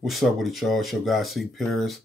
What's up with it, y'all? It's your guy, C. Paris.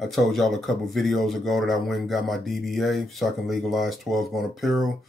I told y'all a couple videos ago that I went and got my DBA so I can legalize 12 Gone apparel.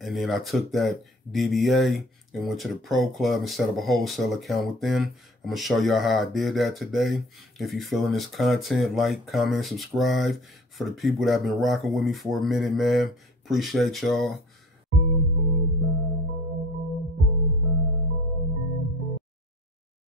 And then I took that DBA and went to the Pro Club and set up a wholesale account with them. I'm going to show y'all how I did that today. If you're feeling this content, like, comment, subscribe. For the people that have been rocking with me for a minute, man, appreciate y'all.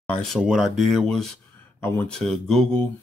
All right, so what I did was I went to Google,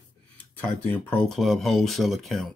typed in Pro Club Wholesale Account.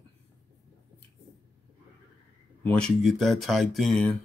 Once you get that typed in,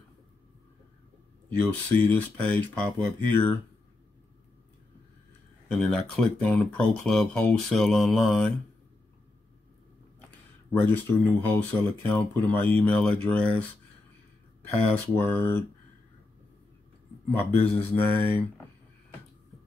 you'll see this page pop up here. And then I clicked on the Pro Club Wholesale Online. Register new wholesale account, put in my email address, password, my business name,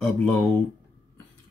upload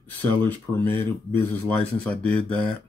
seller's permit, business license. I did that.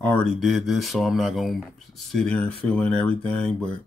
I already did this, so I'm not going to sit here and fill in everything, but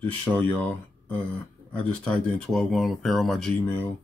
just show y'all. Uh, I just typed in 12 Gone Apparel on my Gmail.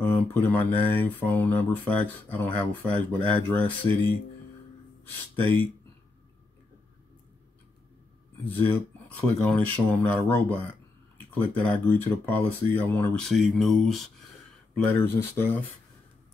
Um, put in my name, phone number, fax. I don't have a fax, but address, city, state, zip, click on it, show I'm not a robot. Click that I agree to the policy. I want to receive news, letters and stuff.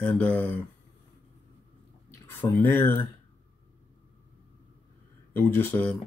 And uh, from there, it was just a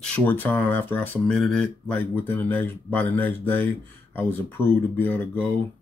short time after I submitted it, like within the next, by the next day, I was approved to be able to go,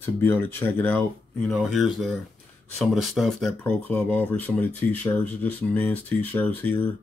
to be able to check it out. You know, here's the some of the stuff that Pro Club offers, some of the t-shirts, just some men's t-shirts here.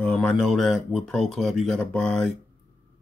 Um, I know that with Pro Club, you got to buy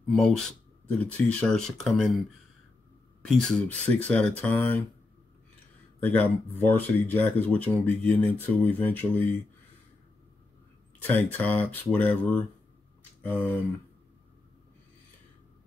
most of the t-shirts come in pieces of six at a time. They got varsity jackets, which we'll be getting into eventually. Tank tops, whatever. Um,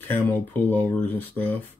camo pullovers and stuff.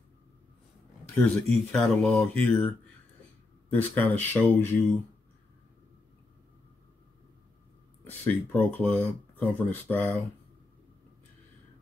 Here's the e-catalog here. This kind of shows you, see, Pro Club, comfort and style.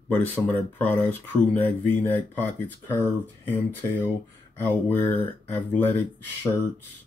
But it's some of their products, crew neck, V-neck, pockets, curved, hem tail, outwear, athletic shirts.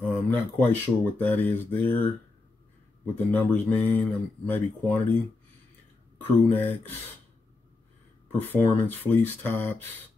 I'm um, not quite sure what that is there, what the numbers mean, um, maybe quantity. Crew necks, performance fleece tops,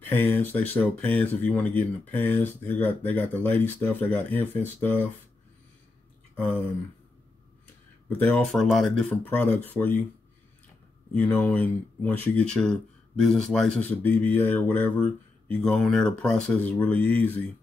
pants. They sell pants if you want to get into pants. They got they got the lady stuff. They got infant stuff. Um, but they offer a lot of different products for you. You know, and once you get your business license or DBA or whatever, you go in there. The process is really easy.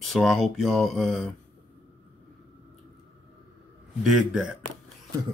So I hope y'all uh, dig that.